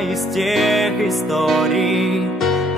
из тех историй,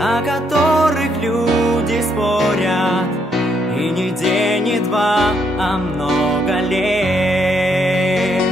о которых люди спорят, и не день, не два, а много лет.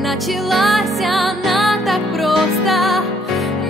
Началась она так просто,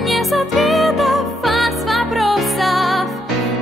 не с ответов, а с вопросов,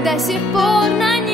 до сих пор на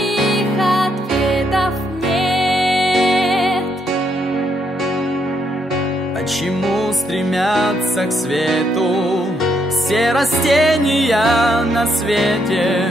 Почему стремятся к свету все растения на свете?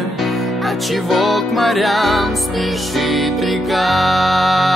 А чего к морям спешит река?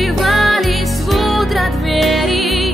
Открывались в утро двери.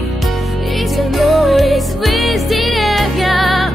И тянулись ввысь деревья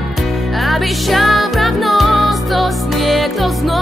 Обещал прогноз то снег, то зной.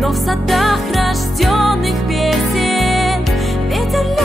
Но в садах рожденных песен Ветер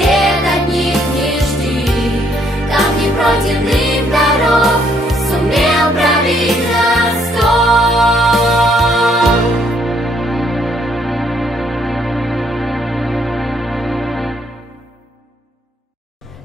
прошлых бед от них не жди, камни пройденных дорог сумел Ростов.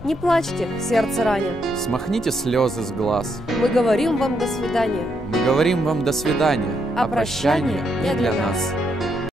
Не плачьте, сердце раня. Смахните слезы с глаз. Мы говорим вам до свидания. Мы говорим вам до свидания, А прощание не для нас.